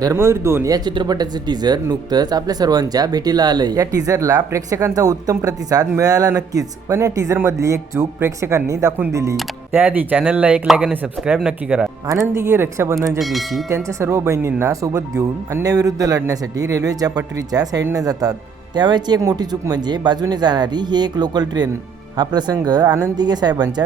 धर्मवीर दोन या चित्रपटाचं टीजर नुकतंच आपल्या सर्वांच्या भेटीला आलंय. या टीजरला प्रेक्षकांचा उत्तम प्रतिसाद मिळाला नक्कीच पण या टीजर मधली एक चूक प्रेक्षकांनी दाखवून दिली. त्याआधी चॅनलला एक लाईक आणि सबस्क्राईब नक्की करा. आनंदीगे रक्षाबंधनच्या दिवशी त्यांच्या सर्व बहिणींना सोबत घेऊन अन्याविरुद्ध लढण्यासाठी रेल्वेच्या पटरीच्या साईडने जातात. त्यावेळेची एक मोठी चूक म्हणजे बाजूने जाणारी ही एक लोकल ट्रेन हा प्रसंग आनंदिगे साहेबांच्या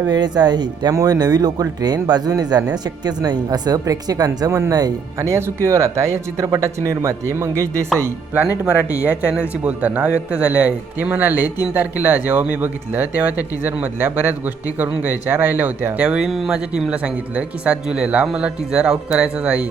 वेळेचा आहे. त्यामुळे नवी लोकल ट्रेन बाजूने जाणं शक्यच नाही असं प्रेक्षकांचं म्हणणं आहे. आणि या चुकीवर आता या चित्रपटाचे निर्माते मंगेश देसाई प्लॅनेट मराठी या चॅनलशी बोलताना व्यक्त झाले आहे ते म्हणाले तीन तारखेला जेव्हा मी बघितलं तेव्हा त्या टीजर मधल्या बऱ्याच गोष्टी करून घ्यायच्या राहिल्या होत्या. त्यावेळी मी माझ्या टीमला सांगितलं की सात जुलैला मला टीजर आउट करायचाच आहे.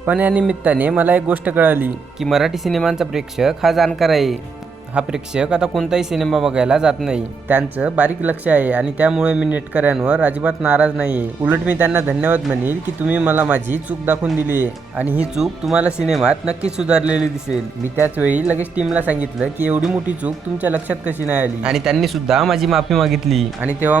पण या निमित्ताने मला एक गोष्ट कळाली की मराठी सिनेमांचा प्रेक्षक हा जाणकार आहे. हा प्रेक्षक आता कोणताही सिनेमा बघायला जात नाही. त्यांचं बारीक लक्ष आहे आणि त्यामुळे मी नेटकऱ्यांवर अजिबात नाराज नाही उलट मी त्यांना धन्यवाद म्हणेल की तुम्ही मला माझी चूक दाखवून दिली आहे. आणि ही चूक तुम्हाला सिनेमात नक्कीच सुधारलेली दिसेल. मी त्याच वेळी लगेच टीमला सांगितलं की एवढी मोठी चूक तुमच्या लक्षात कशी नाही आली? आणि त्यांनी सुद्धा माझी माफी मागितली. आणि तेव्हा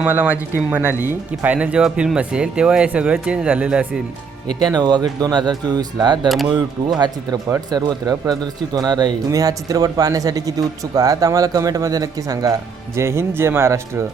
मला माझी टीम म्हणाली की फायनल जेव्हा फिल्म असेल तेव्हा हे सगळं चेंज झालेलं असेल. येत्या नऊ ऑगस्ट दोन हजार चोवीसला धर्मवीर टू हा चित्रपट सर्वत्र प्रदर्शित होणार आहे. तुम्ही हा चित्रपट पाहण्यासाठी किती उत्सुक आहात? आम्हाला कमेंटमध्ये नक्की सांगा. जय हिंद जय महाराष्ट्र.